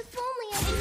If only I